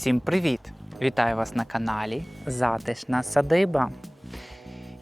Усім привіт! Вітаю вас на каналі Затишна садиба.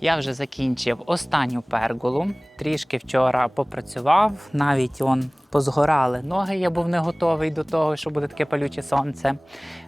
Я вже закінчив останню перголу. Трішки вчора попрацював, навіть он позгорали ноги. Я був не готовий до того, що буде таке палюче сонце.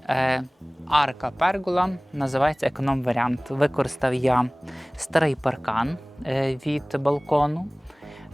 Е, арка пергола називається економ-варіант. Використав я старий паркан е, від балкону.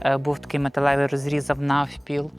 Е, був такий металевий розрізав навпіл.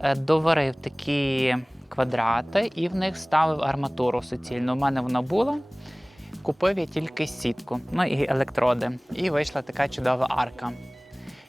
Е, доварив такі квадрати і в них ставив арматуру суцільну. У мене вона була. Купив я тільки сітку, ну і електроди. І вийшла така чудова арка.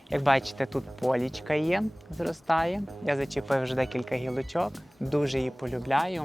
Як бачите, тут полічка є, зростає. Я зачепив вже декілька гілочок, дуже її полюбляю.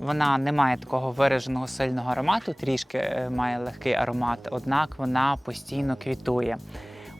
Вона не має такого вираженого сильного аромату, трішки е, має легкий аромат, однак вона постійно квітує.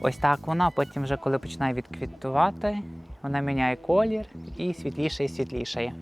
Ось так вона, потім, вже коли починає відквітувати, вона міняє колір і світліше і світлішає.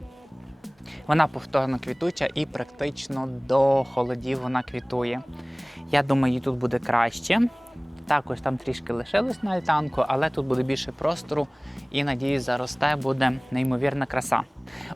Вона повторно квітуча і практично до холодів вона квітує. Я думаю, їй тут буде краще. Також там трішки лишилось на альтанку, але тут буде більше простору і, надіюсь, заросте буде неймовірна краса.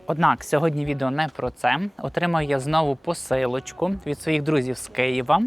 Однак сьогодні відео не про це. Отримав я знову посилочку від своїх друзів з Києва.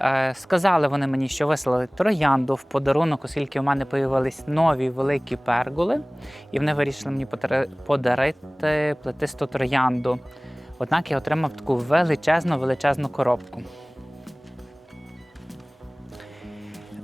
Е, сказали вони мені, що вислали троянду в подарунок, оскільки в мене появились нові великі перголи, і вони вирішили мені подарити плетисту троянду. Однак я отримав таку величезну величезну коробку.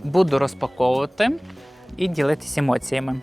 Буду розпаковувати і ділитися емоціями.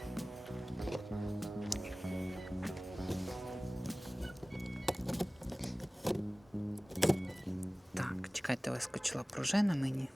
Так, чекайте, вискочила пружина мені.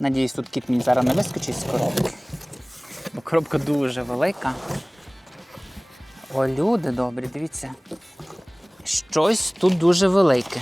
Надіюсь, тут кіт мені зараз не вискочить з коробки. Бо коробка дуже велика. О, люди добрі, дивіться. Щось тут дуже велике.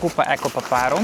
Купа екопаперу.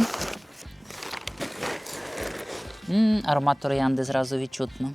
М, аромат троянди зразу відчутно.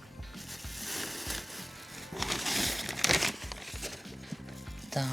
Так.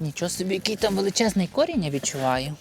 Нічого собі, який там величезний корінь я відчуваю.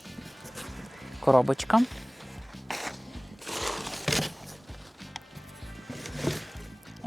Коробочка.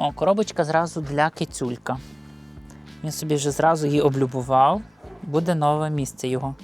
О, коробочка зразу для кицюлька. Він собі вже зразу її облюбував. Буде нове місце його.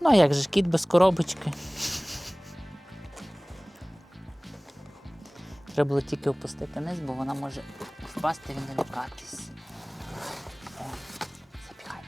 Ну, а як же кіт без коробочки? Треба було тільки опустити низ, бо вона може впасти і не лякатись. О, запіхай.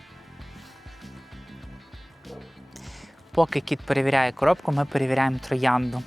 Поки кіт перевіряє коробку, ми перевіряємо троянду.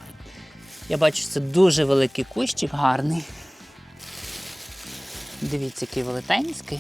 Я бачу, це дуже великий кущик, гарний. Дивіться, який велетенський.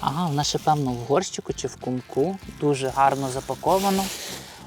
Ага, вона ще, певно, в горщику чи в кумку. Дуже гарно запаковано.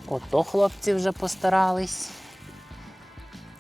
Ото хлопці вже постарались.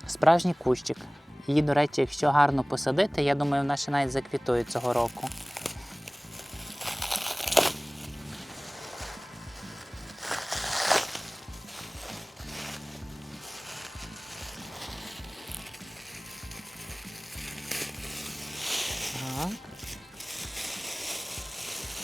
Справжній кущик. Її, до речі, якщо гарно посадити, я думаю, вона ще навіть заквітує цього року.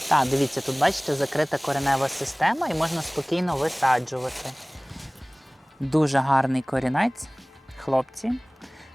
Так, дивіться, тут бачите, закрита коренева система і можна спокійно висаджувати. Дуже гарний корінець, хлопці,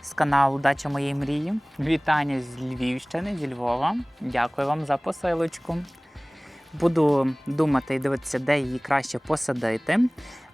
з каналу Дача моєї мрії. Вітання з Львівщини, зі Львова. Дякую вам за посилочку. Буду думати і дивитися, де її краще посадити.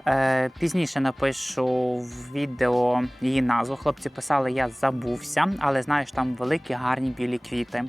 Е, Пізніше напишу в відео її назву. Хлопці писали, я забувся, але знаю, що там великі гарні білі квіти.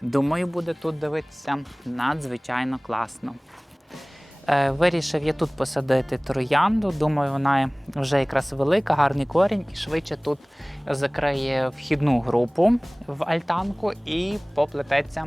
Думаю, буде тут дивитися надзвичайно класно. Е, Вирішив я тут посадити троянду. Думаю, вона вже якраз велика, гарний корінь і швидше тут закриє вхідну групу в альтанку і поплететься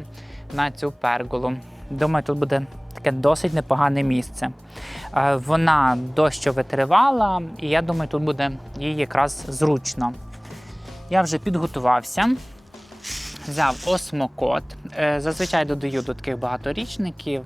на цю перголу. Думаю, тут буде таке досить непогане місце. Е, Вона дощовитривала, і я думаю, тут буде їй якраз зручно. Я вже підготувався. Взяв осмокот. Е, Зазвичай додаю до таких багаторічників.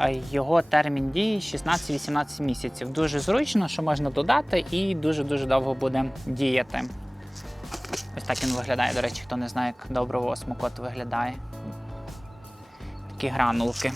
Е, Його термін дії 16-18 місяців. Дуже зручно, що можна додати, і дуже-дуже довго буде діяти. Ось так він виглядає. До речі, хто не знає, як добре осмокот виглядає. Такі гранулки.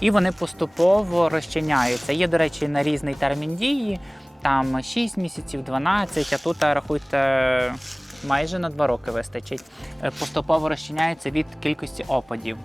І вони поступово розчиняються. Є, до речі, на різний термін дії. Там 6 місяців, 12, а тут рахуйте майже на 2 роки вистачить. Е, Поступово розчиняються від кількості опадів.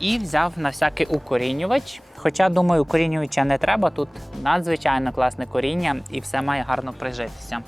І взяв на всякий укорінювач. Хоча, думаю, укорінювача не треба. Тут надзвичайно класне коріння і все має гарно прижитися.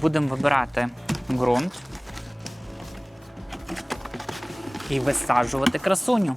Будемо вибирати ґрунт і висаджувати красуню.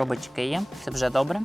Хробочки є, це вже добре.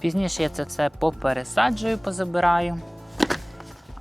Пізніше я це все попересаджую, позабираю,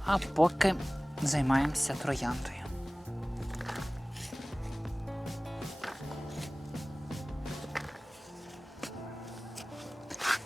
а поки займаємося трояндою.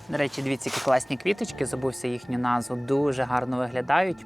До речі, дивіться, які класні квіточки, забувся їхню назву, дуже гарно виглядають.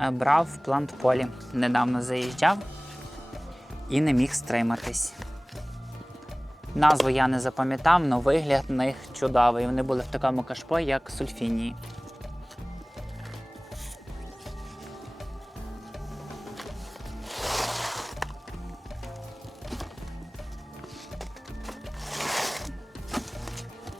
Е, Брав в плантполі. Недавно заїжджав і не міг стриматись. Назву я не запам'ятав, але вигляд в них чудовий. Вони були в такому кашпо, як сульфінії.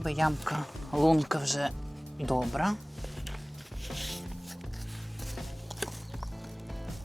Ніби ямка, лунка вже добра.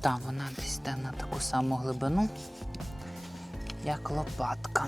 Та вона десь йде на таку саму глибину, як лопатка.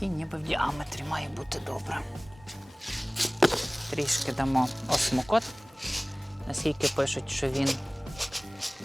І ніби в діаметрі має бути добре. Трішки дамо осмокот, наскільки пишуть, що він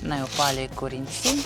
не опалює корінці.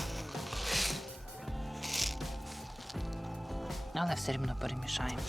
Але все рівно перемішаємо.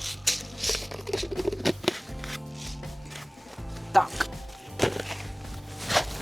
Так.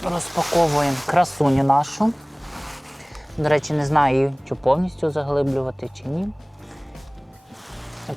Розпаковуємо красуню нашу. До речі, не знаю, чи повністю заглиблювати, чи ні.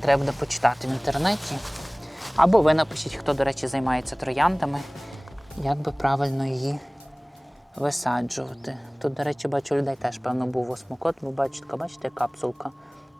Треба буде почитати в інтернеті. Або ви напишіть, хто, до речі, займається трояндами, як би правильно її висаджувати. Тут, до речі, бачу, людей теж, певно, був осмокот, бо бачите, бачите, капсулка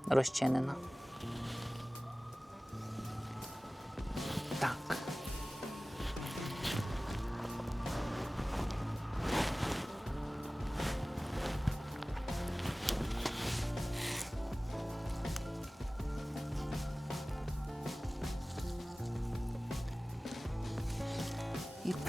розчинена.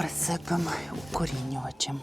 Присипемо укорінювачем.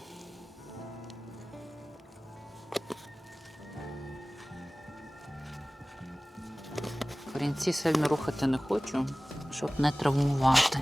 Корінці сильно рухати не хочу, щоб не травмувати.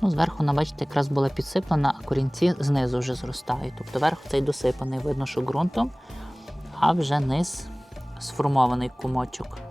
Ну, зверху, вона, бачите, якраз була підсиплена, а корінці знизу вже зростають. Тобто верх цей досипаний, видно, що ґрунтом, а вже низ сформований кумочок.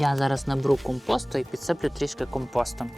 Я зараз наберу компосту і підсиплю трішки компостом,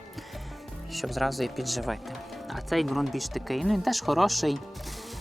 щоб зразу і підживити. А цей ґрунт більш такий, ну він теж хороший,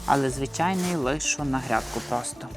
але звичайний лишу на грядку просто.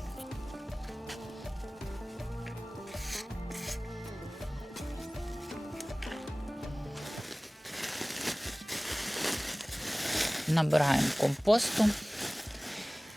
Набираємо компосту.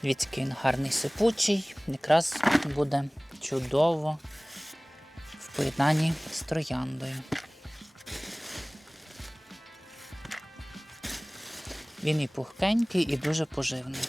Дивіться, який він гарний сипучий, якраз буде чудово поєднанні з трояндою. Він і пухкенький, і дуже поживний.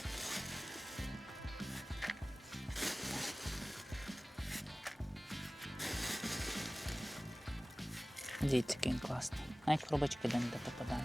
Дивіться, який він класний. Навіть коробочки де не попадає.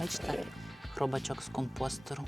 Бачите, хробачок з компостеру.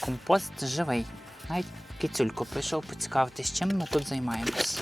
Компост живий. Навіть кицюлько прийшов поцікавитись, чим ми тут займаємось.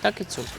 Так, кицюлько.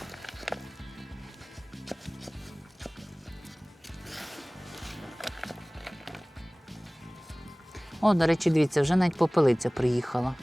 О, до речі, дивіться, вже навіть попелиця приїхала.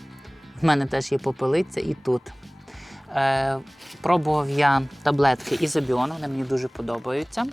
В мене теж є попелиця і тут. Е, пробував я таблетки ізобіон, вони мені дуже подобаються.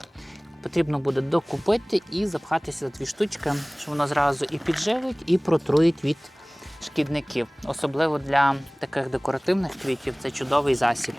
Потрібно буде докупити і запхатися за дві штучки, що воно зразу і підживить, і протруїть від шкідників. Особливо для таких декоративних квітів це чудовий засіб.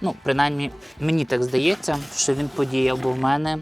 Ну, принаймні, мені так здається, що він подіяв, бо в мене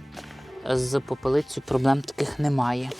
з попелицею проблем таких немає.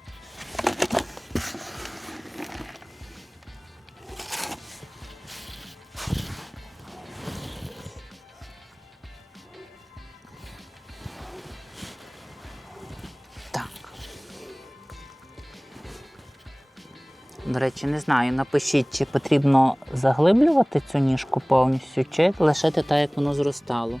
До речі, не знаю, напишіть, чи потрібно заглиблювати цю ніжку повністю, чи лишити так, як воно зростало.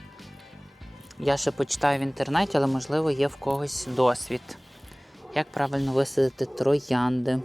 Я ще почитаю в інтернеті, але можливо є в когось досвід. Як правильно висадити троянди.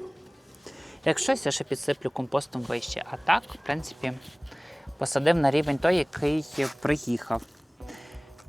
Якщо я ще підсиплю компостом вище. А так, в принципі, посадив на рівень той, який приїхав.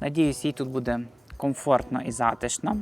Надіюсь, їй тут буде комфортно і затишно.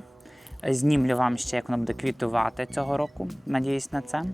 Знімлю вам ще, як воно буде квітувати цього року. Надіюсь на це.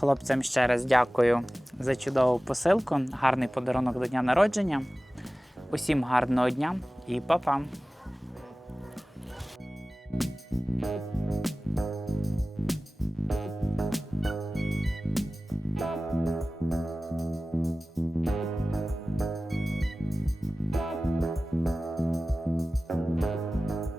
Хлопцям ще раз дякую за чудову посилку. Гарний подарунок до дня народження. Усім гарного дня і па-па!